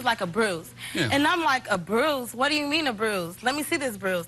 He's like, a bruise. Yeah. And I'm like, a bruise? What do you mean a bruise? Let me see this bruise.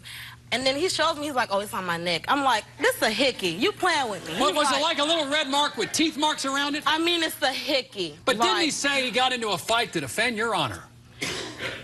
And then he shows me, he's like, oh, it's on my neck. I'm like, this is a hickey. You playing with me. What, was it like a little red mark with teeth marks around it? I mean, it's a hickey. But didn't he say he got into a fight to defend your honor?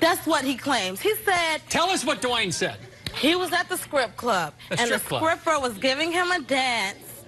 That's what he claims. He said Tell us what Dwayne said. he was at the script club. The and the club. scripper was giving him a dance.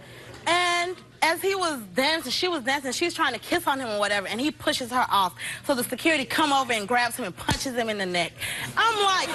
And as he was dancing, she was dancing, she's trying to kiss on him or whatever, and he pushes her off. So the security come over and grabs him and punches him in the neck. I'm like,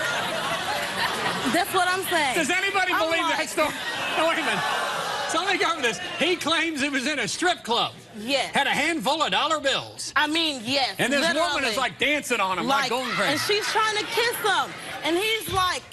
that's what I'm saying. Does anybody I'm believe like, that story? No, wait a minute. So let me go over this. He claims it was in a strip club. Yes. Had a handful of dollar bills. I mean, yes. And this woman is like dancing on him, like, like, going and she's trying to kiss him. And he's like,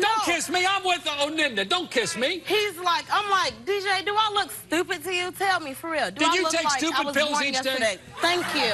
no. Don't kiss me. I'm with the Oninda. Don't kiss me. He's like, I'm like, DJ, do I look stupid to you? Tell me for real. Do Did I you look take like stupid pills each day? yesterday? Thank you.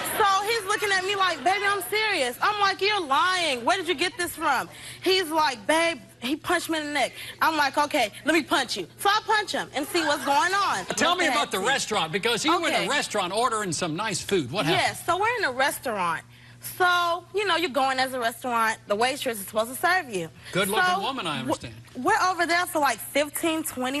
So he's looking at me like, baby, I'm serious. I'm like, you're lying. Where did you get this from? He's like, babe, he punched me in the neck. I'm like, okay, let me punch you. So I punch him and see what's going on. Tell me about the restaurant because you were in a restaurant ordering some nice food. What happened? Yes, so we're in a restaurant. So, you know, you're going as a restaurant. The waitress is supposed to serve you. Good-looking So, woman, I understand. We're over there for like 15, 20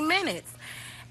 minutes.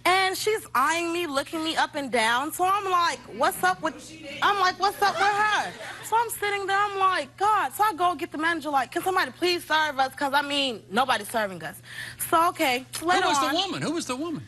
And she's eyeing me, looking me up and down. So I'm like, what's up with, I'm like, what's up with her? So I'm sitting there, I'm like, God. So I go get the manager, like, can somebody please serve us? Because, I mean, nobody's serving us. So, okay, later Who was on. the woman? Who was the woman?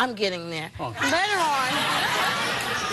I'm getting there. Oh. Later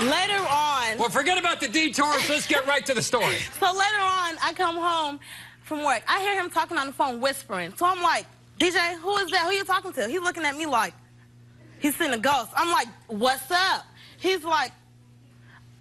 on, later on. Well, forget about the detours. Let's get right to the story. So later on, I come home from work. I hear him talking on the phone, whispering. So I'm like, DJ, who is that? Who you talking to? He's looking at me like, he's seen a ghost. I'm like, what's up? He's like,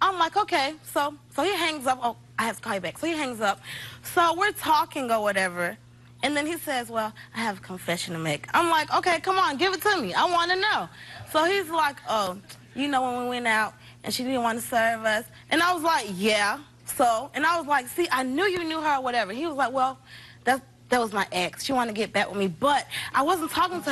I'm like, okay. So, so he hangs up. Oh, I have to call you back. So he hangs up. So we're talking or whatever. And then he says, well, I have a confession to make. I'm like, okay, come on, give it to me. I want to know. So he's like, oh, you know when we went out and she didn't want to serve us? And I was like, yeah. So, and I was like, see, I knew you knew her or whatever. He was like, well, that's, that was my ex. She wanted to get back with me. But I wasn't talking to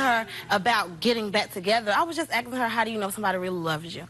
her about getting back together. I was just asking her, how do you know somebody really loves you?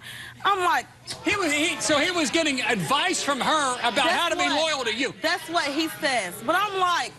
I'm like, He was he, so he was getting advice from her about how to be loyal to you. That's what he says. But I'm like,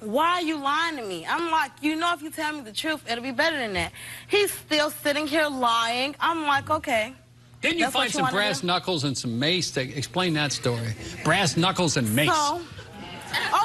why are you lying to me? I'm like, you know, if you tell me the truth, it'll be better than that. He's still sitting here lying. I'm like, okay. Didn't you find you some brass knuckles and some mace to explain that story? Brass knuckles and mace. So,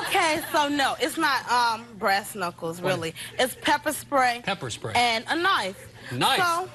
okay, so no, it's not um, brass knuckles, really. It's pepper spray. Pepper spray. And a knife. Knife? So,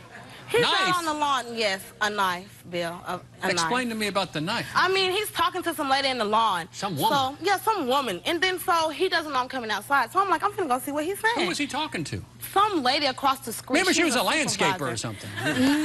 he's Knife? out on the lawn, yes, a knife, Bill. A, a Explain knife. to me about the knife. I mean, he's talking to some lady in the lawn. Some woman? So, yeah, some woman. And then so he doesn't know I'm coming outside. So I'm like, I'm gonna go see what he's saying. Who was he talking to? Some lady across the street. Maybe she was a landscaper or something.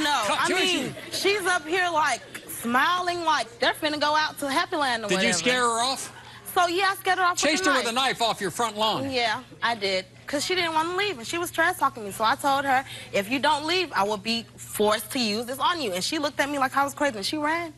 No, I mean, she's up here like smiling like they're finna go out to Happy Land or Did you scare her off? So yeah, I scared her off Chased with her a with a knife. knife off your front lawn. Yeah, I did. Because she didn't want to leave, and she was trash talking me. So I told her, if you don't leave, I will be forced to use this on you. And she looked at me like I was crazy, and she ran.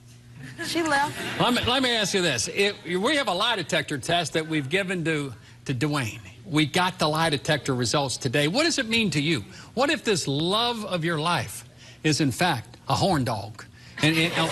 She left. Let me, let me ask you this. If, we have a lie detector test that we've given to, to Dwayne. We got the lie detector results today. What does it mean to you? What if this love of your life is, in fact, a horn dog? And, and, uh,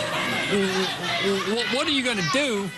what are you going to do?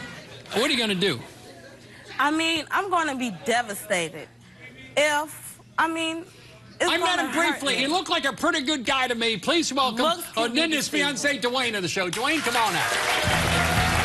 What are you going to do? I mean, I'm going to be devastated. If, I mean, it's I met him briefly. He looked like a pretty good guy to me. Please welcome Looks can Oninda's deceiving. fiance, Dwayne, to the show. Dwayne, come on out.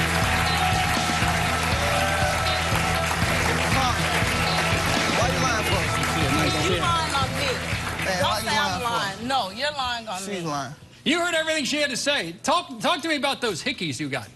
Why you lying for? You lying on me. Man, Don't you say I'm lying for? No, you're lying on She's me. lying. You heard everything she had to say. Talk, talk to me about those hickeys you got.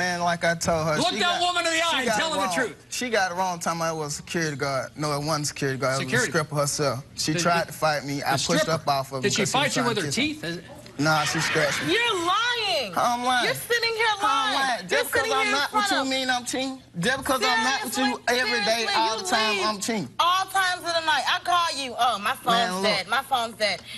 Man, like I told her. Look that got- woman in the eye and tell her the truth. She got it wrong time I was a security guard. No, it wasn't security guard. It was Security. a stripper herself. She The- tried the- to fight me. I pushed stripper. up off of her. Did she was fight you with her teeth? Is Nah, she scratched me. You're lying. I'm lying. You're sitting here I'm lying. lying. You're Just because I'm not with front you mean I'm cheating? Just because I'm not with you every day, all the time, I'm cheating. All times of the night. I call you. Oh, my phone's Man, dead. My phone's dead.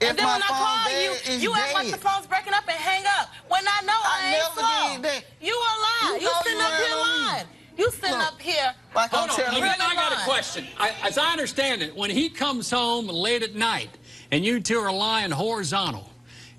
If and then when I call dead, you, you act like the phone's breaking up and hang up. When I know I, I ain't never slow. did that. You a lie. You You, know sitting you up here lying on me. lying. You sitting Look. up here. Like I'm Hold on, telling let you. me- Really I got a lying. question. I, as I understand it, when he comes home late at night and you two are lying horizontal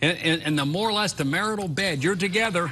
in, in, in the more or less the marital bed, you're together,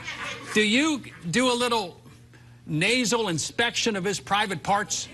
do you do a little nasal inspection of his private parts?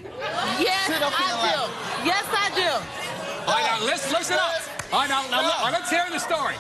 Yes, Sit up in your I do. Yes, I do. All right, now listen, listen up. All right, now, now look, all right, let's hear the story.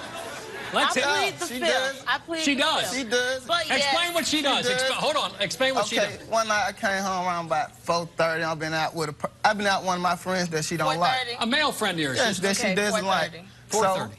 Let's I hear. plead the She fifth. does. I plead She does. fifth. She does. But yes, Explain what she does. does. Exp- hold on. Explain what she okay, does. one night I came home around about 4:30. I've been out with a. per- I've been out with one of my friends that she don't like. A male friend of yours. Yes, that Okay, she doesn't 4:30. like. So 4:30.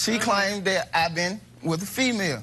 She claimed that I've been with a female.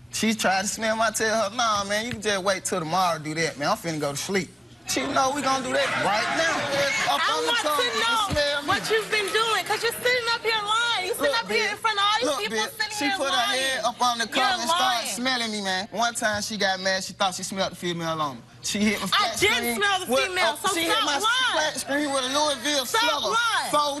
She tried to smell my. I tell her, nah, man, you can just wait till tomorrow to do that, man. I'm finna go to sleep. She know we gonna do that right now. Up I want to know what you've been doing, because you're sitting up here lying. You're sitting Look, up here bitch. in front of all these Look, people bitch, sitting she here she put her head up on the cover and started smelling me, man. One time she got mad. She thought she smelled the female on me. She hit my I did screen smell the with- female, uh, so She hit my flat screen with a Louisville Stop slugger. Four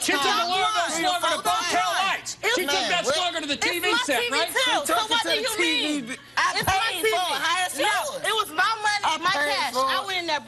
She took a Louisville slugger to. Lights. She took that slugger to the TV set, right? She So took what it do to you the TV. mean? I it's my paid for it.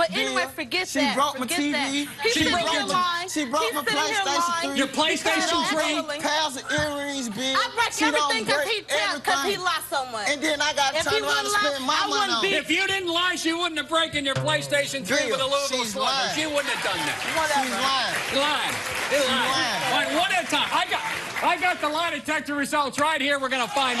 It. I in there. But anyway, forget She that. broke my forget TV. That. She sitting broke here my- lying. she broke He's my PlayStation 3. Your PlayStation 3? actually- Pairs of earrings, bitch. I break She everything because break he tell, because he everything. lies so much. And then I got to If he turn around and wouldn't lie, spend my I money on be- If you didn't lie, she wouldn't have broken your PlayStation 3 Bill, with a Louisville she's slugger. She wouldn't have done that. Whatever. She's lying. Lying. Lying. lying. All right, one at a time. I got, I got the lie detector results right here. We're going to find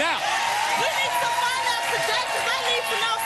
out. We need to find out today because I need to know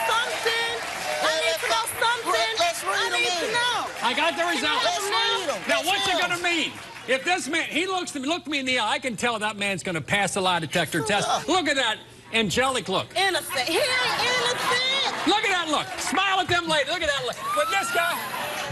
read I them need to in. know. I got the results. Let's read them. Now, Let's what's it going to mean? If this man, he looks to me, looked me in the eye, I can tell that man's going to pass the lie detector test. Look at that angelic look. Innocent. He ain't innocent. Look at that look. Smile at them ladies. Look at that look. But this guy,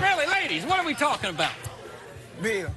really, ladies, what are we talking about? Bill,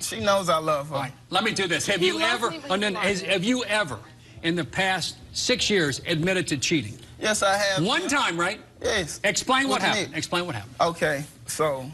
she knows I love her. All right, let me do this. Have He you ever, me, but and then, has, have you ever, in the past six years, admitted to cheating? Yes, I have. One time, right? Yes. Explain what With happened. Nick. Explain what happened. Okay, so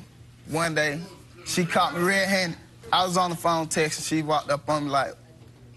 one day she caught me red-handed. I was on the phone texting. She walked up on me like,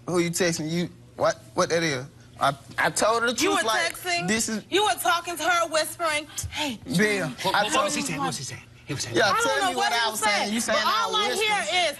"Who you texting? You what? What that is?" I, I told her the truth. You were like, texting. This is You were talking to her, whispering, "Hey, Bill. What, I what told was he you. saying? What was he saying? He was saying. Yeah, I don't tell know me what, what I you was said, saying. You saying but all I whisper. hear is,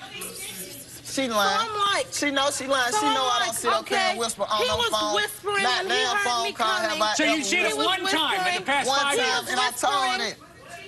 She lying. I'm like- she knows she lying. So she I'm know I don't sit up there and okay, whisper on he no was phone. whispering Not when he damn phone me call have coming. I So you ever cheated He was one time in the past One five time, years. and I told her that.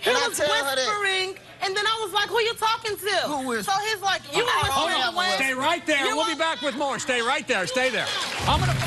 He And I was tell her that. whispering, and then I was like, "Who you talking to?" Who whispering? So he's like, "You were I don't Hold on. what- Dwayne. Stay right there. You We'll be back with more. Stay right there. Stay there. I'm going to.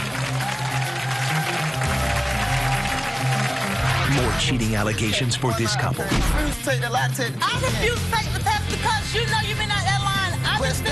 More cheating allegations for this couple. Refuse to take the lie to the I refuse to take the test because you know you've been at that line. I've But just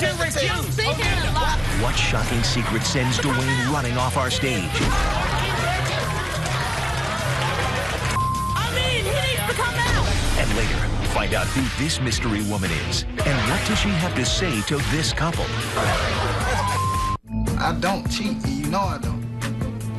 mean? refuse? Speaking Amanda. a lot. What shocking secret sends Dwayne running off our stage? I mean, he needs to come out. And later, find out who this mystery woman is and what does she have to say to this couple. I don't cheat, and you know I don't.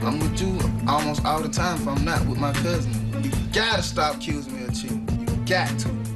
I'm with you almost all the time if I'm not with my cousin. You gotta stop accusing me of cheating. You got to.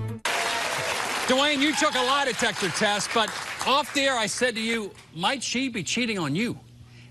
Dwayne, you took a lie detector test, but off the air I said to you, might she be cheating on you?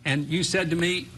And you said to me,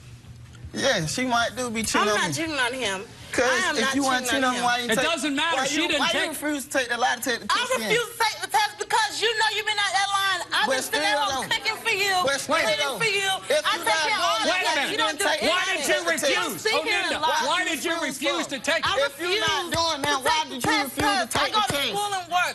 Yeah, she might do be cheating I'm on not me. cheating on him. Cause if not you want to cheating cheat on on me, him. why you It take, doesn't matter. Why She you, didn't why take- you refuse to take the lie to take the I test then? refuse to take the test because you know you've been at that line. I've But been sitting there home clicking for you, But still, waiting though, for you. if I you take not care of all doing that. Wait a minute. You don't do Why why did you Take the refuse? test. Oh, Linda, why did you Refuse refuse to take I it? If you're not doing that, why did the you test refuse to because take I go the to test?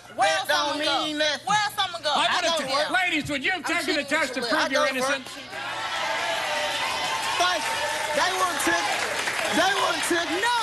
School and work. Where That else I'm don't gonna go? mean nothing. Where else I'm gonna go? I I wanna to work. ladies, would you have taken the test to prove I you're go to work. innocent? Thank. They would have took. They would have took. No,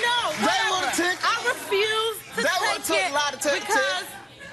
no, They whatever. would've took- I refuse to They would've take took it a lot to take because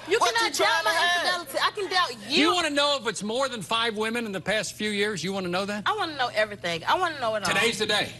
you What cannot you doubt my infidelity. I can doubt you. you want to know if it's more than five women in the past few years? You want to know that? I want to know everything. I want to know it all. Today's the day.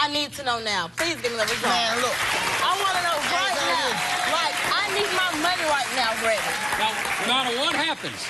I need to know now. Please give me the result. Man, look. I want to know right Hey, now. Like, I need my money right now ready. Now, no matter what happens,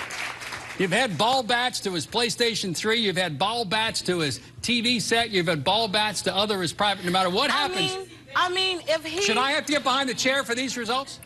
you've had ball bats to his PlayStation 3, you've had ball bats to his TV set, you've had ball bats to other his private. No matter what happens. I happens, mean, I mean, if he, should I have to get behind the chair for these results?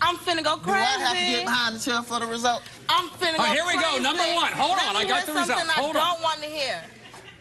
I'm finna go crazy. Do crazy. I have to get behind the chair for the result? I'm finna go here we go. Number one. Hold Let on, I got hear the result. something Hold I on. don't want to hear.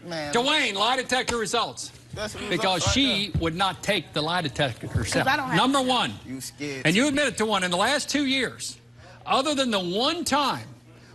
Man. Dwayne, lie detector results. That's the Because right she would not take the lie detector herself. I don't have Number to. one, there. You scared. and you admitted to one in the last two years, other than the one time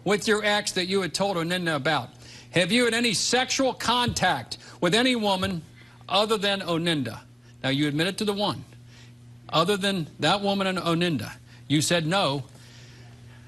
with your ex that you had told Oninda about, have you had any sexual contact with any woman other than Oninda? Now, you admitted to the one. Other than that woman and Oninda, you said no,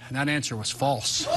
and that answer was false. I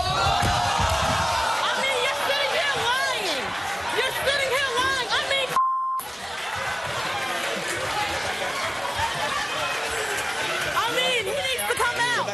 mean, you're sitting here lying. You're sitting here lying. I mean, I mean, he needs to come out.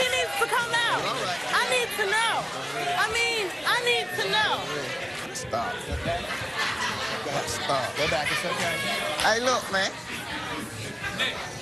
He needs to come out. I need to know. I mean, I need to know. Stop. Stop. Go back. It's okay. Hey, look, man.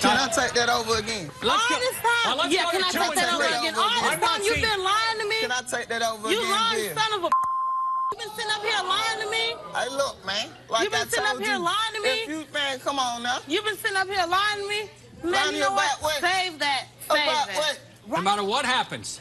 Can I take that over again? Let's All this time, Now, let's yeah, can I take that over again? All this time you've been lying to me. Can I take that over You again, lying Bill? son of a You been sitting up here lying to me. Hey, look, man. Like You been I sitting up told here you, lying to me? If you, man, come on now. You been sitting up here lying to me. Man, Lying you know what? what? Save that. Save About that. what? No matter what happens,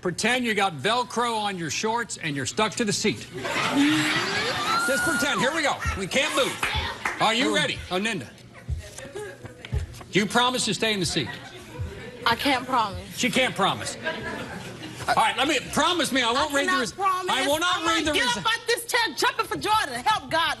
pretend you got Velcro on your shorts and you're stuck to the seat. Just pretend. Here we go. We can't move. Are you ready, oh, Oninda? Do you promise to stay in the seat? I can't promise. She can't promise. All right, let me promise me I won't I read the cannot res- promise. I will not I'm read the gonna get up out this chair, jumping for joy to help God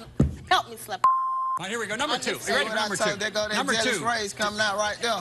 help me slap. All right, here we go. Number two. You ready what for I number told two? you, There go that Number jealous two. rays coming out right there.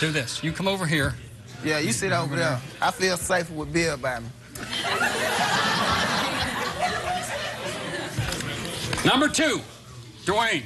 Do this. You come over here. Yeah, you sit over there. I feel safer with Bill by me. Number two, Dwayne.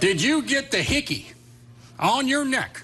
Did you get the hickey on your neck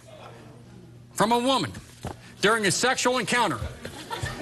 from a woman during a sexual encounter?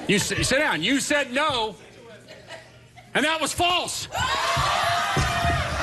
You sit down. You said no, and that was false.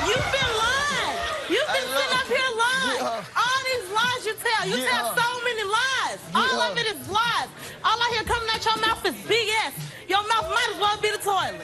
You've been lying. You've been Hey, look. sitting up here lying. Get her. All these lies you tell. You Get tell uh, so many lies. All of uh. it is lies. All I hear coming out your mouth is BS. Your mouth might as well be the toilet.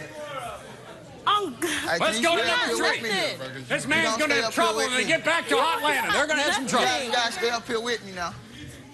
Um, I'm Let's go to stay up number three. me? This man's gonna going to have trouble with when they me? get back to You Hot are Atlanta. They're going to have some trouble. Yeah, you gotta stay up here with me now.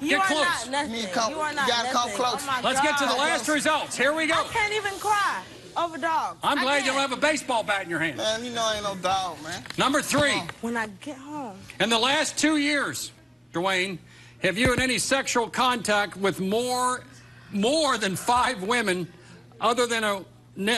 You Get close. not nothing. You come- you are not you gotta come close. Oh Let's get to the last results. Here we go. I can't even cry over dogs. I'm I glad you can't. don't have a baseball bat in your hand. Man, you know I ain't no dog, man. Number three. When I get home. In the last two years, Dwayne, have you had any sexual contact with more, more than five women, other than a,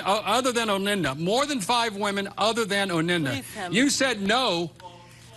other than Oninda? More than five women, other than Oninda. Please tell me. You said no,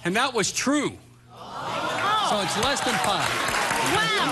and that was true. So it's less than five. Wow.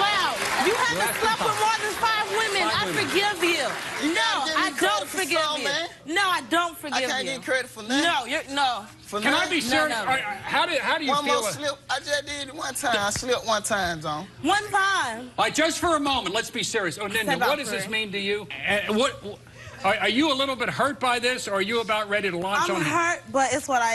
Wow. You haven't slept with more than five women. Five I women. forgive you. You no, gotta give me I credit don't for forgive some, you. man. No, I don't forgive you. I you. can't get credit for nothing. No, you're no. For Can I be sure? no. Are- How do, how do you One feel? more slip. I just did it one time. I slipped one time, John. One time. All right, just for a moment, let's be serious. Say Oninda, what does this mean to you? Uh, what, are, are you a little bit hurt by this, or are you about ready to launch on I'm on him? hurt, but it's what I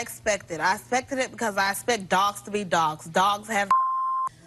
expected. I expected it because I expect dogs to be dogs. Dogs have.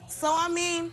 So I mean,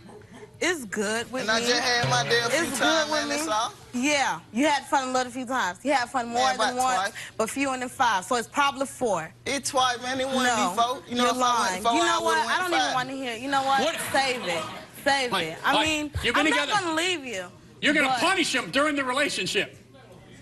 it's good with And I me. just had my day a few It's times, good with man. That's me. all. Yeah, you had fun a little few times. You had fun more Yeah, than once, twice. but fewer than five. So it's probably four. It's twice, man. It wouldn't no, be four. You know, you're if I lying. four, you know I what? I don't five. even want to hear. it. You know what? What- Save it. Save Mike, it. I Mike, mean, you've been I'm together- not gonna leave you. You're going to punish him during the relationship.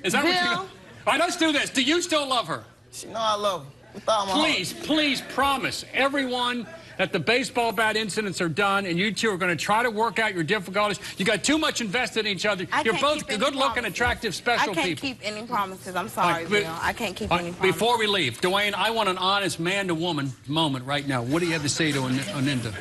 Is that what you're Bill? going to All right, let's do this. Do you still love her? She know I love her. With all my heart. Please, please promise everyone that the baseball bat incidents are done and you two are going to try to work out your difficulties. You got too much invested in each other. I You're both good looking, attractive, special people. I can't people. keep any promises. I'm sorry, right, but- Bill. I can't keep all any promises. Before we leave, Dwayne, I want an honest man to woman moment right now. What do you have to say to An- Aninda?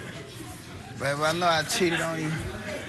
Baby, I know I cheated on you.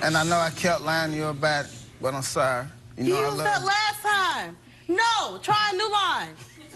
And I know I kept lying to you about it. But I'm sorry. You you know I used love that last time. No, try a new line.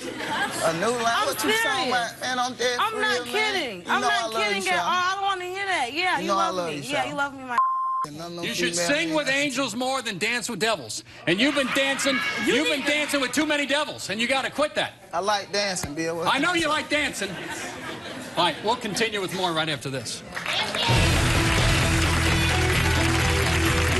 A new line? I'm what serious. talking? Man, I'm dead I'm for not real, kidding. You I'm know not kidding you, at all. I don't want to hear that. Yeah, You you, know love, love me. you, yeah, you love me, my. And none of them You should sing with angels more than dance with devils. And you've been dancing, you have been dancing with too many devils, and you got to quit that. I like dancing, Bill. I know you like dancing. All right, we'll continue with more right after this.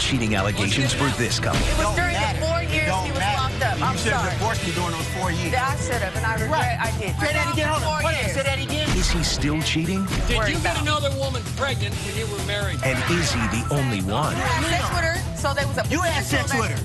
Cheating allegations for this couple. It was Don't during the four years don't he was matter. locked up. I'm should have sorry. divorced me during those four years. Yeah, I should have, and I regret I did. Say that again. Hold on. Four Wait, say that again. Is he still cheating? Did you get another woman pregnant when you were married? And is he the only one? I had sex with her, so there was a You had sex with her.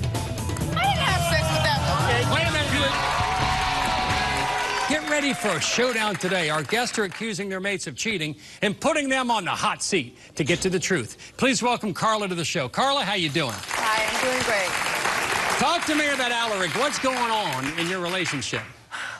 I didn't have sex with that woman. Wait a minute. Get ready for a showdown today. Our guests are accusing their mates of cheating and putting them on the hot seat to get to the truth. Please welcome Carla to the show. Carla, how you doing? Hi, I'm doing great. Talk to me about Alaric. What's going on in your relationship?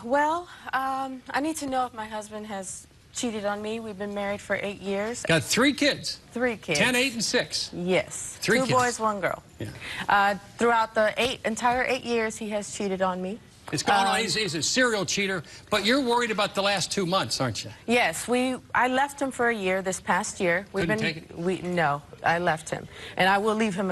Well, um, I need to know if my husband has cheated on me. We've been married for eight years. Got three kids, Three kids. Ten, eight, and 6. Yes. Three Two kids. boys, one girl. Yeah. Uh, throughout the eight entire eight years, he has cheated on me. It's going on. Um, He's, he's a serial cheater, but you're worried about the last two months, aren't you? Yes, we. I left him for a year this past year. We've Couldn't been. take it? We no, I left him, and I will leave him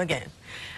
again.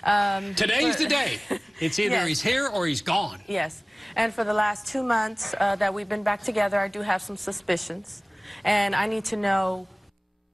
Um, Today's but- the day. It's either Yes. he's here or he's gone. Yes, and for the last two months uh, that we've been back together, I do have some suspicions, and I need to know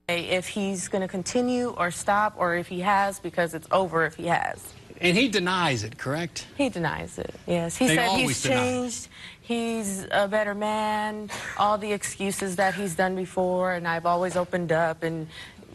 if he's going to continue or stop, or if he has, because it's over if he has. And he denies it, correct? He denies it. Yes, he They said he's changed. He's a better man. All the excuses that he's done before, and I've always opened up and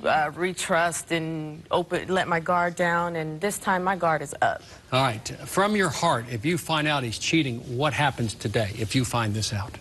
uh, retrust and open, let my guard down. And this time, my guard is up. All right. From your heart, if you find out he's cheating, what happens today if you find this out?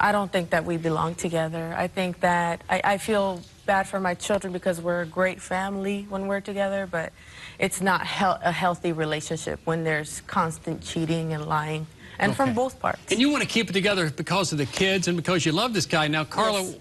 I don't think that we belong together. I think that I, I feel bad for my children because we're a great family when we're together, but it's not hel- a healthy relationship when there's constant cheating and lying, and from both parts. And you want to keep it together because of the kids and because you love this guy. Now, Carla, Yes.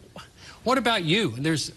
what about you? There's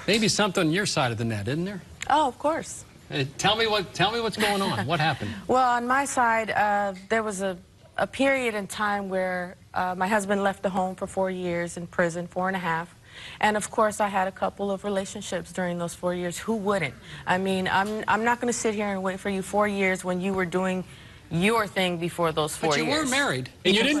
maybe something on your side of the net, isn't there? oh, of course. Uh, tell me what. Tell me what's going on. What happened? Well, on my side, uh, there was a, a period in time where uh, my husband left the home for four years in prison, four and a half. And of course, I had a couple of relationships during those four years. Who wouldn't? I mean, I'm, I'm not going to sit here and wait for you four years when you were doing your thing before those four But you years. were married and you didn't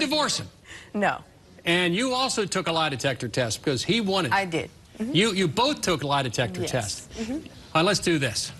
divorce him. No, And you also took a lie detector test because he wanted. I did. Mm-hmm. You you both took a lie detector Yes. test. Mm-hmm. All right, let's do this.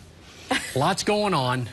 Lots going on.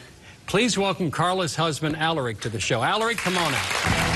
Please welcome Carla's husband, Alaric, to the show. Alaric, come on out.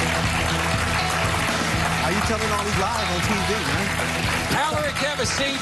How you telling all these lies on TV, man? Alaric, have a seat.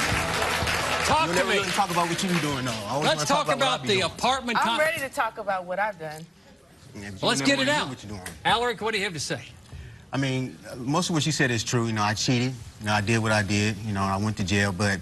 Talk You to me. really talk about what you be doing, though. I Let's wanna talk what I about the doing. apartment. I'm ready to talk about what I've done. Yeah, but you Let's never get it out. What you doing. Alaric, what do you have to say? I mean, most of what she said is true. You know, I cheated. You know, I did what I did. You know, I went to jail, but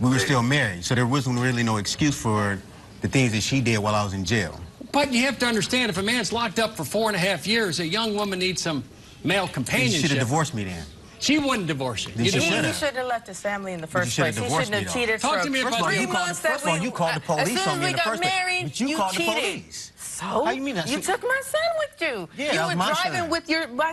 we were still married, so there wasn't really no excuse for the things that she did while I was in jail. But you have to understand, if a man's locked up for four and a half years, a young woman needs some male companionship. You should have divorced me then. She wouldn't divorce you. You she He, should he have. shouldn't have left his family in the first place. He shouldn't have me, though. cheated Talk for to me for about First of all, that. three you called, months the, that first of all, we- you called the as police soon on as me we in the got first place. married, But you, you called cheated. the police. So How you mean that? You took my son with you. Yeah, you that were was my driving son. with your my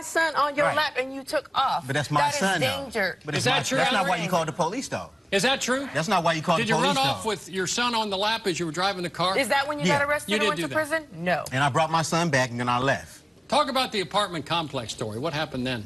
son on your Right. lap and you took off. But that's my That is son, though. danger. But Is that my- true, That's not why you called the police, though. Is that true? That's not why you called Did the police. Did you run off though. with your son on the lap as you were driving the car? Is that when you Yeah, got arrested you and went to prison? No. And I brought my son back, and then I left. Talk about the apartment complex story. What happened then,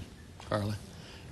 Carla?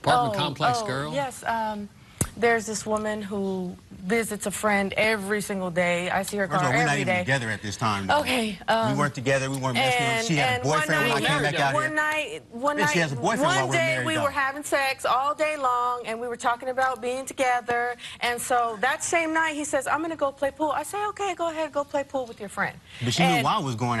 Apartment Oh, complex oh, girl? Yes. Um, there's this woman who visits a friend every single day. I see her First of car all, we're not even day. together at this time. though. Okay, um, we weren't together. We weren't messing And, She had a and one boyfriend night, when I came back out one here. night, one night, she has a boyfriend while one we're day married, we though. were having sex all day long, and we were talking about being together. And so that same night, he says, "I'm gonna go play pool." I say, "Okay, go ahead, go play pool with your friend." But she and, knew why I was going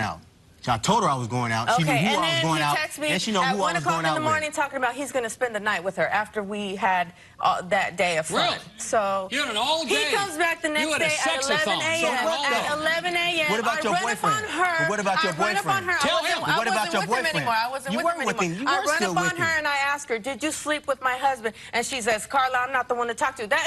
out. So I told her I was going out. Okay, she knew who and I was then going out. texts me and she knew at who I was. one o'clock in the morning with. talking about he's going to spend the night with her after we had uh, that day of fun. Really? So You had an all day- He comes back the next day at 11 a.m. So what, at 11 a.m. What about I your run boyfriend? up her. What about your I run up on boyfriend? her. Tell I him. I What about wasn't your with him boyfriend? anymore. I wasn't You with weren't him with him. You I were run still up on with her him. and I ask her, "Did you sleep with my husband?" And she says, "Carla, I'm not the one to talk to." That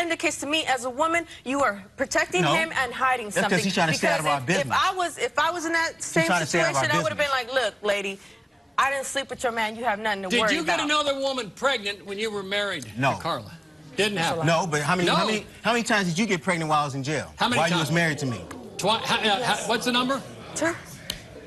indicates to me, as a woman, you are protecting him and hiding That's 'cause something. he's trying to stay out of Because our if- business. If I was, if I was in that same trying to stay out of our situation, I would have been like, "Look, lady." I didn't sleep with your man. You have nothing to worry. Did you get about. another woman pregnant when you were married No. to Carla? Didn't happen. No, but how many, No. how many how many times did you get pregnant while I was in jail? How many while you was married to me? Twi- how- uh, how- what's the number? Two.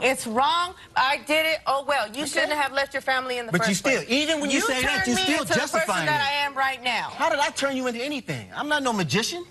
It's wrong. I did it. Oh well. You shouldn't have left your family in the But first you still- place. even when you say that, turned you me still into the person that. I am right now. How did I turn you into anything? I'm not no magician.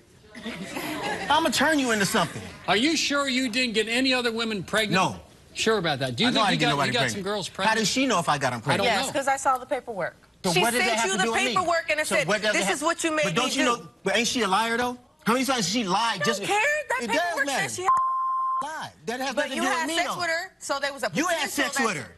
I'm gonna turn you into something. Are you sure you didn't get any other women pregnant? No. Sure about that? Do you I know think I you get got, you got pregnant. some girls pregnant? How does she know if I got them pregnant? I pregnant? don't Yes, know. because I saw the paperwork. So she what sent have you to the do with me? paperwork and it So said, what does it "This have- is what you made But don't you do." know? But ain't she a liar though? How many times did she lie? I just care. That it does paperwork matter. says she had That has nothing you to do with me. You had sex with her, so there was a You had sex with her.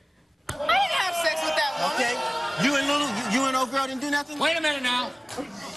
I didn't have sex with that woman. Okay. You and little, you, you and old girl didn't do nothing? Wait a minute now.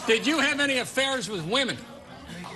Did you have any affairs with women?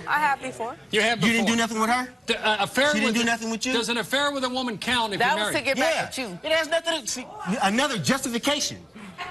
I have before. You have You didn't do nothing with her? D- uh, affair She didn't with do nothing with you? Does an affair with a woman count if That you're married? That was to get yeah. back at you. It has nothing to see. Another justification.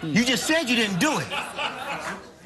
You just said you didn't do it.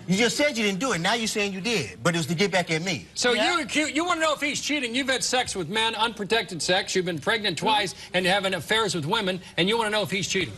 You just said you didn't do it. Now you're saying you did, but it was to get back at me. So Yeah. you accuse, you want to know if he's cheating? You've had sex with men, unprotected sex. You've been pregnant twice, and you're having affairs with women, and you want to know if he's cheating.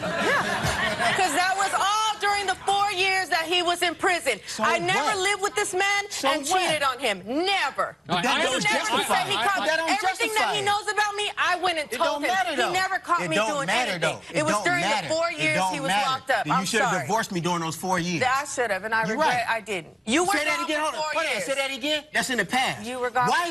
Yeah, Because that was all during the four years that he was in prison. So I never what? lived with this man So and what? cheated on him. Never. But that He don't justify he caught That don't everything that he knows about me. I went and It told don't him. matter, though. He never caught it me don't doing matter, anything. Though. It, was don't during matter. the four years he was matter. locked up. Then I'm you should have divorced me during those four years. I should have, and I regret right. I didn't. You were say that gone again. Hold on. four Hold on. years. Say that again. That's in the past. You were gone Why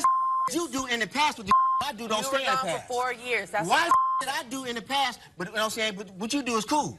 for- you do in the past what the I do don't You stay were in the gone for four years. That's Why did I do in the past? But you know what I'm saying, but what you do is cool.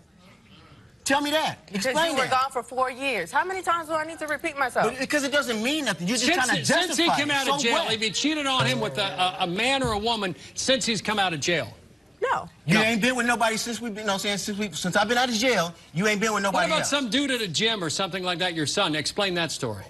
Tell me that. because Explain you were that. gone for four years. How many times do I need to repeat myself? But because it doesn't mean nothing. You're just Since, trying to justify since he came it. out so of jail, what? have you cheated on him with a, a, a man or a woman since he's come out of jail? no. You No. ain't been with nobody since we've been, you know what I'm saying, since, we, since I've been out of jail, you ain't been with nobody What nobody about else. some dude at a gym or something like that, your son? Explain that story.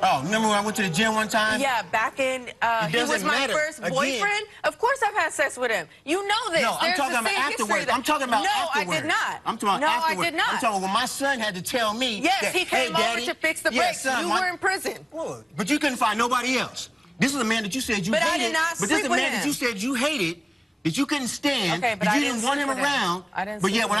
Oh, remember when I went to the gym one time? Yeah, back in, uh, It he was my matter. first Again- boyfriend. Of course I've had sex with him. You know this. No, I'm There's talking about afterwards. I'm talking about no, afterwards. I did not. I'm talking about no, afterwards. I did not. I'm talking about when my son had to tell me. yes, that, he came hey, over Daddy, to fix the yeah, brakes. son, you my- were in prison. Well, But you couldn't find nobody else. This is a man that you said you But I hated. did not but this is a man that you said you hated, that you couldn't stand, Okay, but that I you didn't didn't want him around. I didn't but yeah, when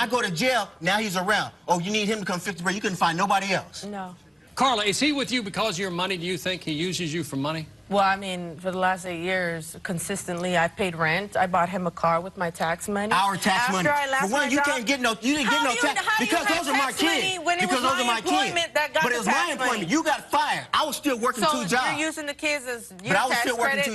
I go to jail, now he's around. Oh, you need him to come fix the brake. You couldn't find nobody else. No. Carla, is he with you because of your money? Do you think he uses you for money? Well, I mean, for the last eight years, consistently, I paid rent. I bought him a car with my tax money. Our tax After money. I left For one, my you job- can't get no. You didn't get no you- tax because those are my kids. when it because was those are my my employment kids. but it was my employment. money. You got fired. I was still working So two jobs. you're using the kids as but your I was tax still working credit two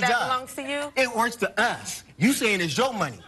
that jobs. belongs to you? It works to us. You saying it's your money.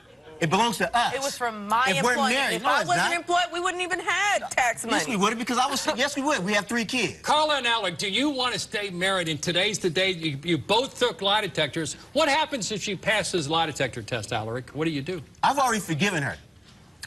It belongs to us. It was from my if employment. We're married, if no, I wasn't not. employed, we wouldn't even had tax money. Yes, we would because I was. yes, we would. We have three kids. Carla and Alec, do you want to stay married? And today's the day you, you both took lie detectors. What happens if she passes lie detector test, Alaric? What do you do? I've already forgiven her.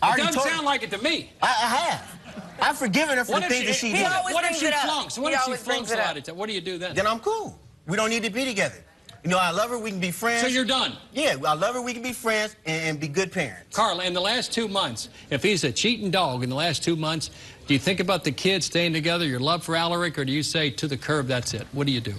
I It doesn't told sound like it to me. I, I have. I've forgiven her for What the if things she, that she he did. what if she flunks? What He if she flunks a it lie up. detector? What do you do then? Then I'm cool. We don't need to be together. You know, I love her. We can be friends. So you're done. Yeah, I love her. We can be friends and, and be good parents. Carla, in the last two months, if he's a cheating dog in the last two months, do you think about the kids staying together, your love for Alaric, or do you say to the curb, that's it? What do you do?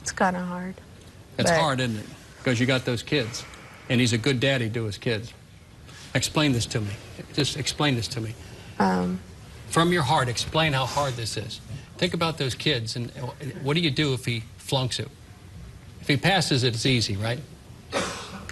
It's kind of hard. It's But- hard, isn't it? Because you got those kids. And he's a good daddy to his kids. Explain this to me. Just explain this to me. Um, From your heart, explain how hard this is. Think about those kids, and what do you do if he flunks it? If he passes it, it's easy, right?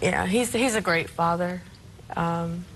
yeah, he's he's a great father. Um,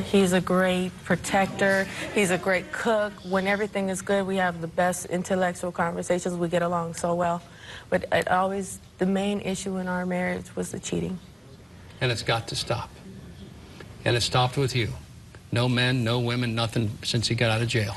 he's a great protector. He's a great cook. When everything is good, we have the best intellectual conversations. We get along so well. But it always the main issue in our marriage was the cheating. And it's got to stop. And it stopped with you. No men, no women, nothing since he got out of jail.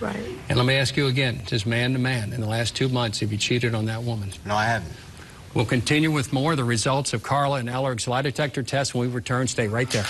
Right. And let me ask you again, just man to man, in the last two months, have you cheated on that woman? No, I haven't. We'll continue with more of the results of Carla and Alaric's lie detector test when we return. Stay right there.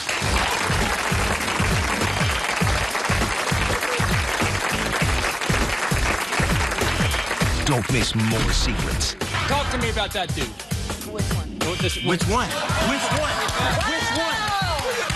Don't miss more secrets. Talk to me about that dude. Which one? What this- Which one? Which one? Which one?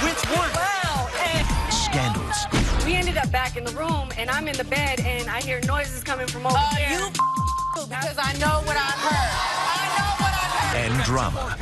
Which one? Wow. And Scandals. We ended up back in the room, and I'm in the bed, and I hear noises coming from over uh, there. you because I know what I heard. And drama.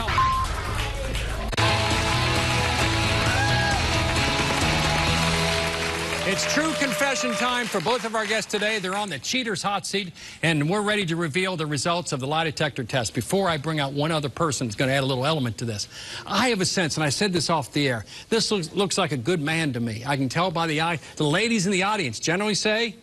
It's true confession time for both of our guests today. They're on the cheater's hot seat, and we're ready to reveal the results of the lie detector test. Before I bring out one other person that's going to add a little element to this, I have a sense, and I said this off the air, this looks, looks like a good man to me. I can tell by the eye. The ladies in the audience generally say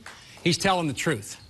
he's telling the truth.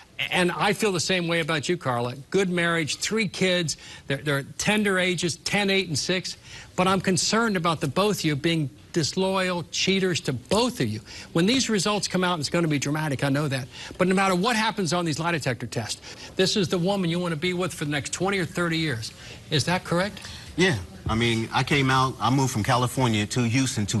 And I feel the same way about you, Carla. Good marriage, three kids. They're, they're tender ages, 10, 8, and 6. But I'm concerned about the both of you being disloyal cheaters to both of you. When these results come out, it's going to be dramatic, I know that. But no matter what happens on these lie detector tests, this is the woman you want to be with for the next 20 or 30 years. Is that correct? Yeah, I mean, I came out, I moved from California to Houston to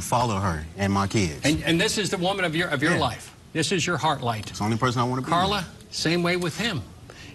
follow her and my kids. And, and this is the woman of your, of your Yeah. life. This is your heart light. it's the only person I want to be. Carla, same way with him.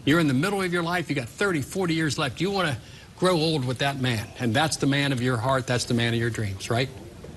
You're in the middle of your life. You got 30, 40 years left. You want to grow old with that man. And that's the man of your heart. That's the man of your dreams, right?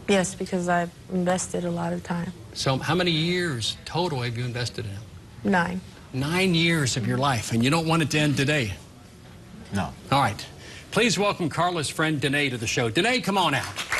Yes, because I've invested a lot of time. So how many years total have you invested in him? Nine. Nine years of your life. And you don't want it to end today. No. All right. Please welcome Carla's friend Danae to the show. Danae, come on out.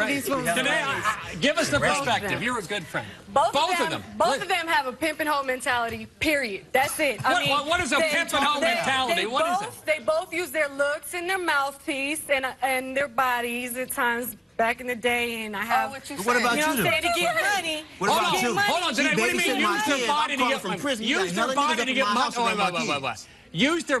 Both of. Danae, I, I, give us the perspective. You're a good friend. Both, Both of of them, them. Both Look- of them have a pimp and hoe mentality. Period. That's it. I What- mean, what- what is a they- pimp and hoe mentality? They What is both, They both use their looks and their mouthpiece and and their bodies at times back in the day. And I oh, have. what you What about you know you, what I'm saying? To get money. What hold about on, you? hold on, She Danae. What do you mean use their body to get money? prison. You got Use their body to get money. house Oh, around wait, my wait, wait, kids. wait. Use their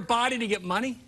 body to get money?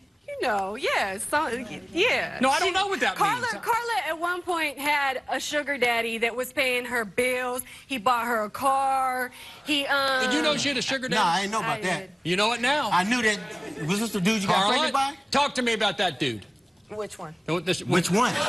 You know, yeah, so, yeah. No, I don't know what that Carla, means. Carla at one point had a sugar daddy that was paying her bills. He bought her a car. He um. Did you know she had a sugar daddy? Nah, I didn't know about I that. did. You know it now. I knew that. Was this the dude you got pregnant by? Talk to me about that dude. Which one? No, this- Which one? Which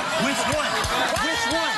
one? Which one?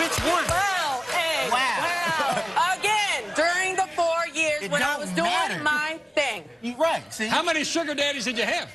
Which one? Wow, hey, Wow. wow. Again, during the four years It when I was doing matter. my thing. You right. See? How many sugar daddies did you have?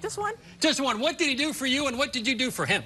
Just one. Just one. What did he do for you, and what did you do for him?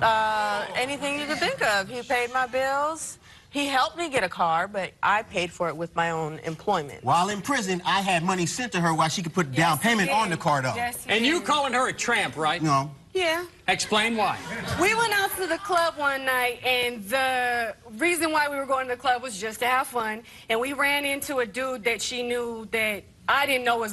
Uh, anything you could think of. He paid my bills. He helped me get a car, but I paid for it with my own employment. While in prison, I had money sent to her while she could put down Yes, he payment on the car, though. Yes, he And you calling her a tramp, right? No. Yeah. Explain why. We went out to the club one night, and the reason why we were going to the club was just to have fun. And we ran into a dude that she knew that I didn't know was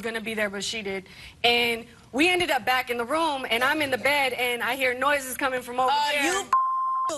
going to be there, but she did. And we ended up back in the room, and I'm in the bed, and I hear noises coming from over Uh, there. you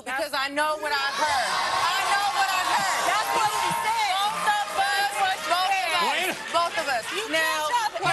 because I know what I heard. I know what I heard. That's what she said. Both of us. Both of us. Wait. Both of us. You now,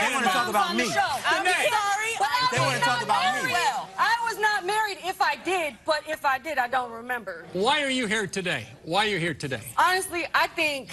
They wanna talk about me. I'm Danae. sorry. But I They wanna talk not about me. married. I was not married if I did, but if I did, I don't remember. Why are you here today? Why are you here today? Honestly, I think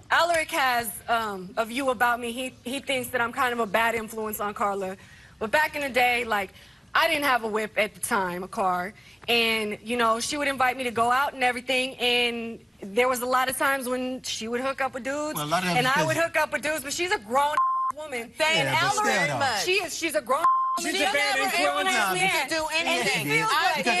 Alaric has um, a view about me. He he thinks that I'm kind of a bad influence on Carla. But back in the day, like I didn't have a whip at the time, a car, and you know she would invite me to go out and everything, and there was a lot of times when she would hook up with dudes, Well, a lot of and I would hook up with dudes. But she's a grown woman. Saying Yeah, but Alaric still, She is. She's a grown. She's She'll a bad never influence? influence me to do anything. And she feels I like because did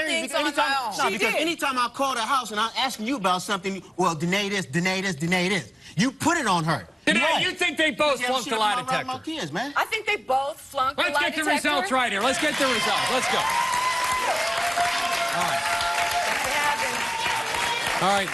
every, things because on anytime, my own. no, She because did. anytime I call the house and I'm asking you about something, well, deny this, deny this, deny this. You put it on her. Danae, Right. you think they both Yeah, flunked she the lie around My detector? kids, man. I think they both flunked Let's the lie get the results right here. Let's get the results. Let's go. All right.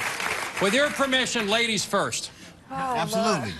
With your permission, ladies first. Oh, Absolutely.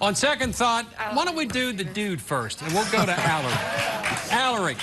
On second thought, why don't we do the dude first? And we'll go to Alaric. Alaric,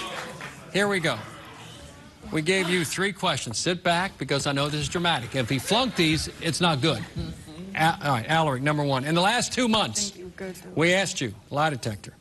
here we go. We gave you three questions. Sit back because I know this is dramatic. If he flunked these, it's not good. A- all right, Alaric, number one. In the last two months, we asked you, lie detector,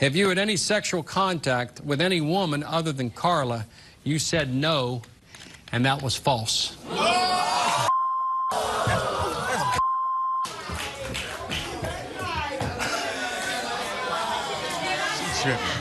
have you had any sexual contact with any woman other than Carla? You said no, and that was false. She's tripping.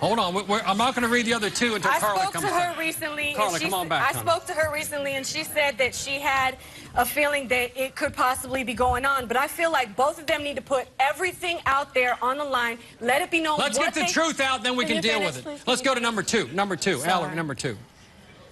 Hold on, we- we're, I'm not going to read the other two until I Carla spoke comes to her back. recently. Carla, she come on back, I honey. spoke to her recently, and she said that she had a feeling that it could possibly be going on. But I feel like both of them need to put everything out there on the line. Let it be known. Let's get the truth out, then we Can can deal finish, with it. Let's go to number two. Number two, Sorry. Number two.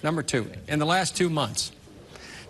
Number two, in the last two months,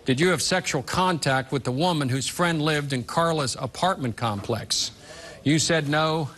did you have sexual contact with the woman whose friend lived in Carla's apartment complex? You said no,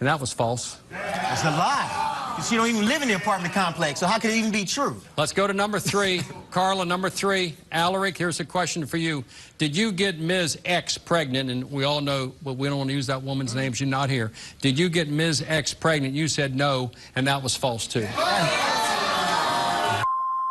and that was false. It's a lie. She don't even live in the apartment complex, so how could it even be true? Let's go to number three. Carla, number three. Alaric, here's a question for you. Did you get Ms. X pregnant? And we all know, but we don't want to use that woman's name. She's not here. Did you get Ms. X pregnant? You said no, and that was false, too.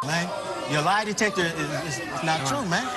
Man, your lie detector is, is, is not true, man.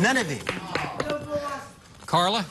None of it. Carla?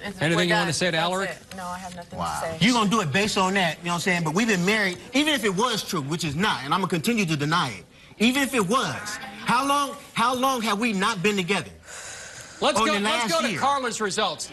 It's- Anything we're you wanna say to That's Alaric? it. No, I have nothing Wow. to say. You're gonna do it based on that, you know what I'm saying? But we've been married, even if it was true, which is not, and I'm gonna continue to deny it. Even if it was, How long? How long have we not been together? Let's On go, let's go to year. Carla's results.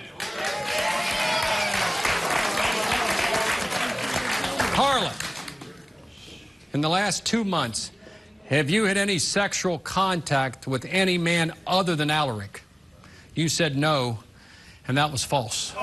Carla, in the last two months, have you had any sexual contact with any man other than Alaric? You said no, and that was false. Wow.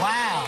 Wow.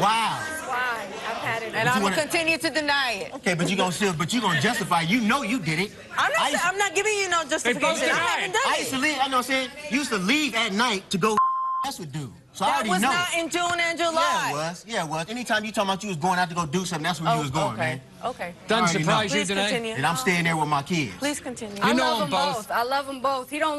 Wow. Why? I've had it. And I'm gonna continue to deny it. Okay, but you're gonna still, but you're gonna justify. You know you did it. I'm not. I'm not giving you no justification. I haven't done I used to leave. I know what I'm saying. You used to leave at night to go mess with dudes. So I That already was know. not in June and July. yeah, it was. Yeah, it was. Anytime you talking about you was going out to go do something, that's where you was going, okay. man. Okay. Doesn't surprise know. you Please today? continue. And I'm staying there with my kids. Please continue. You I know love them them both. I love them both. He don't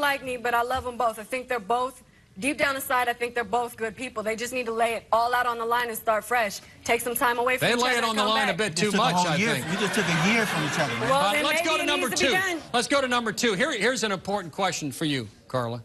like me, but I love them both. I think they're both deep down inside. I think they're both good people. They just need to lay it all out on the line and start fresh. Take some time away from They each other. They lay it on the come line a bit You too much, I year- think. You just took a year from each other, man. Well, Uh, then let's maybe go to it number needs to two. Let's go to number two. Here, here's an important question for you, Carla.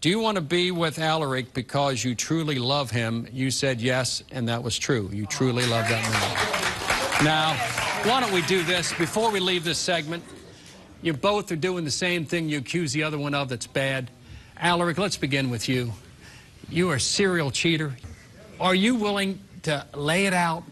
Do you want to be with Alaric because you truly love him? You said yes, and that was true. You truly love that man. Now, why don't we do this before we leave this segment? You both are doing the same thing you accuse the other one of that's bad. Alaric, let's begin with you. You are a serial cheater. Are you willing to lay it out?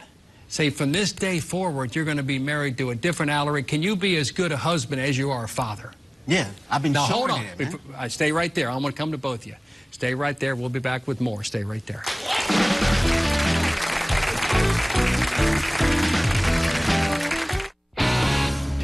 Say, from this day forward, you're going to be married to a different Alaric. Can you be as good a husband as you are a father? Yeah, I've been Now, hold on. it, man. I stay right there. I'm going to come to both of you. Stay right there. We'll be back with more. Stay right there.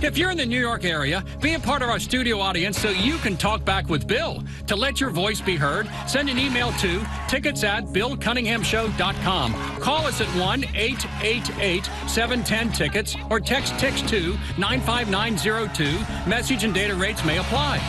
If you're in the New York area, be a part of our studio audience so you can talk back with Bill. To let your voice be heard, send an email to tickets at billcunninghamshow.com. Call us at 1 888 710 tickets or text text to 95902. Message and data rates may apply.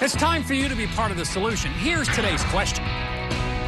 It's time for you to be part of the solution. Here's today's question.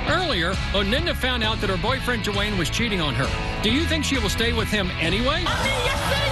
Earlier, Oninda found out that her boyfriend Dwayne was cheating on her. Do you think she will stay with him anyway? I mean, you're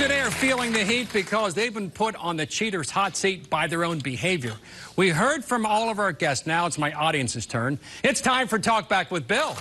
Today are feeling the heat because they've been put on the cheater's hot seat by their own behavior. We heard from all of our guests. Now it's my audience's turn. It's time for Talk Back with Bill. All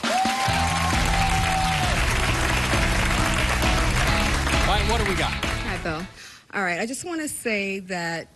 right, what do we got? Hi, Bill. All right, I just want to say that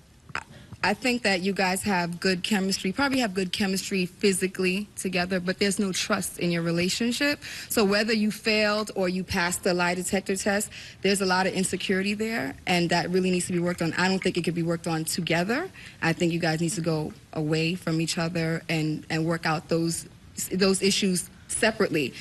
I- think that you guys have good chemistry, probably have good chemistry physically together, but there's no trust in your relationship. So whether you failed or you passed the lie detector test, there's a lot of insecurity there, and that really needs to be worked on. I don't think it could be worked on together. I think you guys need to go away from each other and, and work out those those issues separately.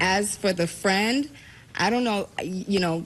As for the friend, I don't know, you know,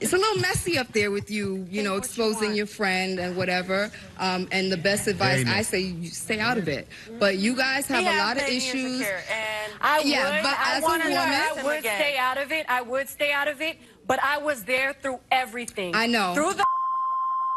it's a little messy up there with you, you know, exposing your friend and whatever. Um, and the best advice I say, you stay out of it. But you guys have He a lot of issues. and I Yeah, would. but I as a woman- I would stay out of it. I would stay out of it. But I was there through everything. I know. Through the.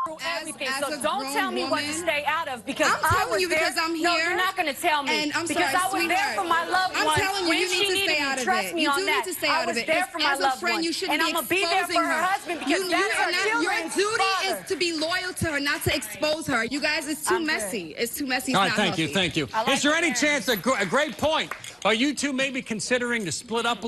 Through As- everything. as so don't tell me what to stay out of because I'm I telling was you there. because I'm No, here. you're not going to tell me. And I'm because sorry, I was there for my loved I'm one. telling you, when you she need to needed stay me. out of Trust it. me You on do that. need to stay I out was of it. there As- for my as a loved friend, one. you shouldn't and be I'm gonna be there exposing for her, her. husband because you, that's you her are not, children. Your duty father. is to be loyal to her, not to expose her. You guys, it's too I'm good. messy. It's too messy. All right, not thank you, thank you. Like Is there any chance, a, a great point, are you two maybe considering to split up a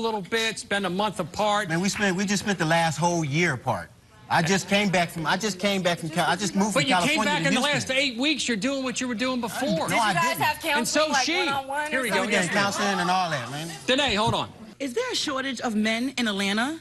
little bit, spend a month apart? Man, we spent we just spent the last whole year apart. I just came back from I just came back from Cal- I just moved But from you California came back to in the last eight weeks. You're doing what you were doing before. No, Did I guys didn't. have counseling And so like she. one-on-one Here we We go. something? getting counseling and all that, man. Danae, hold on. Is there a shortage of men in Atlanta?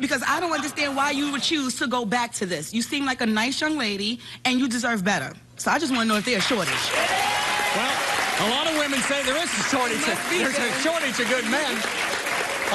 Because I don't understand why you would choose to go back to this. You seem like a nice young lady, and you deserve better. So I just want to know if there's a shortage. Well, a lot of women say there is a shortage. There's a shortage of good men.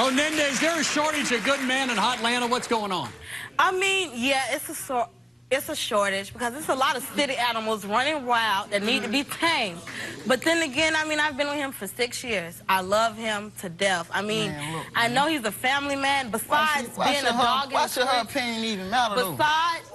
Oh, Ninda, is there a shortage of good men in Hot Atlanta? What's going on? I mean, yeah, it's a sort. It's a shortage because there's a lot of city animals running wild that need to be tamed. But then again, I mean, I've been with him for six years. I love him to death. I mean, Man, look, I know he's a family man. Why Besides should, why being a her, dog why should her opinion even matter though? besides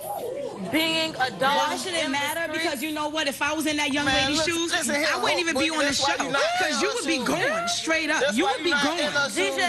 being a dog, Why should it matter? Because you know what? If I was in that young Man, lady's shoes, listen here, I wouldn't even oh, be on the show. you not in Because you would be shoes. going straight up. That's you would be going. in her DJ,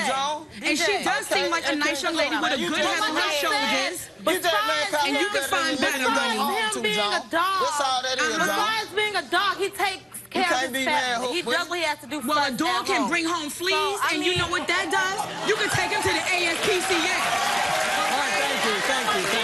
And she DJ. does seem like a nice young lady with a good just- head on But her shoulders. said, You just let besides Kyle And you can find and better you money. to, him being a dog. That's all that is, Besides being a dog, he takes You carry can't his be family. mad, He but- does what he has to do. Well, a dog can home. bring home fleas, So, I and you know what that does? You can take him to the ASPCA. All right, thank you, thank you, thank you.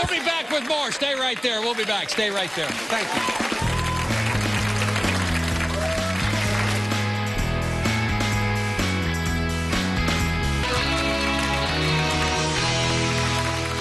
We'll be back with more. Stay right there. We'll be back. Stay right there. Thank you.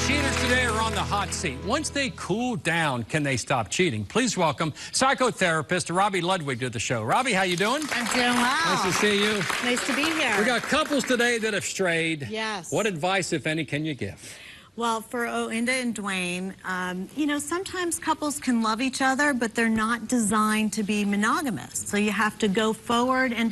Cheaters today are on the hot seat. Once they cool down, can they stop cheating? Please welcome psychotherapist Robi Ludwig to the show. Robbie, how you doing? I'm doing well. Nice to see you. Nice to be here. We got couples today that have strayed. Yes. What advice, if any, can you give? Well, for Oinda and Dwayne, um, you know, sometimes couples can love each other, but they're not designed to be monogamous. So you have to go forward and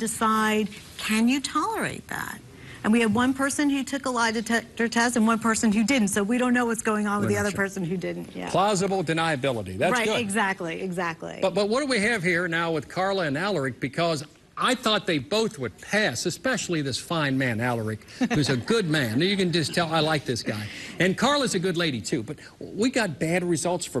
decide, can you tolerate that? And we had one person who took a lie detector test and one person who didn't. So we don't know what's going on with the other person who didn't. Yeah. Plausible deniability. That's right, good. exactly, exactly. But, but what do we have here now with Carla and Alaric? Because I thought they both would pass, especially this fine man, Alaric, who's a good man. You can just tell I like this guy. And Carla's a good lady, too. But we got bad results for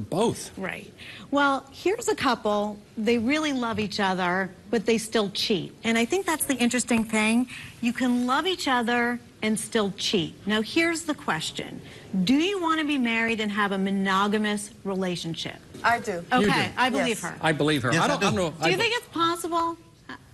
both. Right. Well, here's a couple. They really love each other, but they still cheat. And I think that's the interesting thing. You can love each other and still cheat. Now, here's the question Do you want to be married and have a monogamous relationship? I do. Okay, do. I believe Yes. her. I believe her. Yes, I I don't, do. I don't know. Do you I- think it's possible,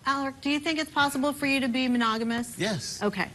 Alec? Do you think it's possible for you to be monogamous? Yes. Okay.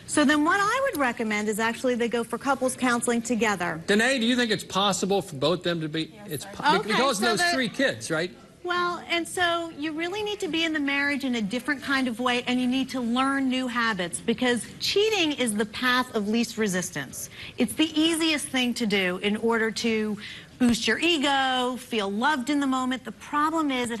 So then, what I would recommend is actually they go for couples counseling together. Danae, do you think it's possible for both them to be? it's po- Okay, because so of those the- three kids, right? Well, and so you really need to be in the marriage in a different kind of way, and you need to learn new habits because cheating is the path of least resistance. It's the easiest thing to do in order to boost your ego, feel loved in the moment. The problem is it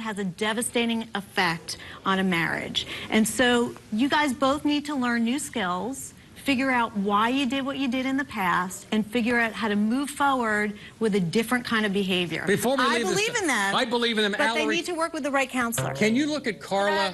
has a devastating effect on a marriage. And so you guys both need to learn new skills figure out why you did what you did in the past and figure out how to move forward with a different kind of behavior. Before we I leave this- believe in them. I believe in them. But they need to work with the right counselor. Can you look at Carla?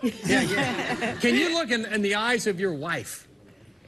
Yeah, yeah. Can you look in, in the eyes of your wife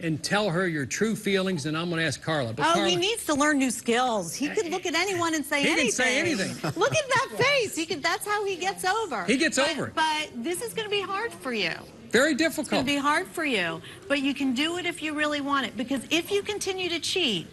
and tell her your true feelings? And I'm going to ask Carla. But Oh, Carla, he needs to learn new skills. He could look at anyone and say anything. He can anything. say anything. Look at that face. He could. That's how he gets over. He gets But- over it. But this is going to be hard for you. very difficult. It's going difficult. to be hard for you. But you can do it if you really want it. Because if you continue to cheat,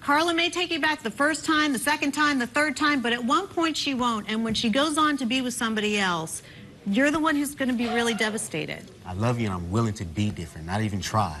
Carla may take you back the first time, the second time, the third time, but at one point she won't. And when she goes on to be with somebody else, you're the one who's going to be really devastated. I love you and I'm willing to be different, not even try.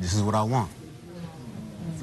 This is what I want.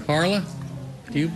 Carla, do you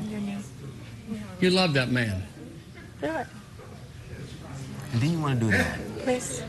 you love that man? Do it, And then you want to do that. please.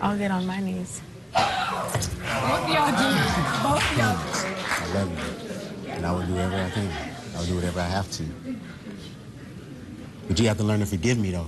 I'll get on my knees. What do y'all do? I love you. And I will do whatever I can. I will do whatever I have to. But you have to learn to forgive me, though.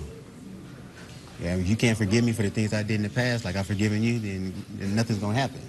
Yeah, if you can't forgive me for the things I did in the past, like I've forgiven you, then, then nothing's going to happen.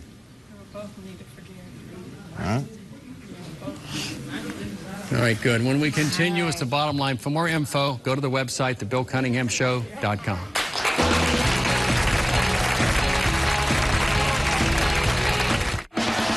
All right, good. When we continue, it's the bottom line. For more info, go to the website, thebillcunninghamshow.com.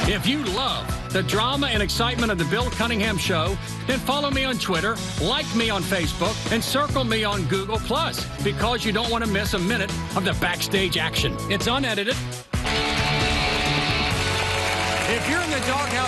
If you love the drama and excitement of the Bill Cunningham Show, then follow me on Twitter, like me on Facebook, and circle me on Google Plus because you don't want to miss a minute of the backstage action. It's unedited.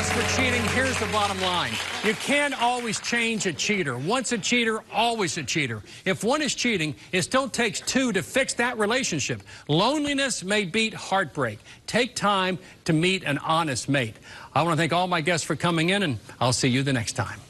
For cheating, here's the bottom line. You can't always change a cheater. Once a cheater, always a cheater. If one is cheating, it still takes two to fix that relationship. Loneliness may beat heartbreak. Take time to meet an honest mate. I want to thank all my guests for coming in, and I'll see you the next time.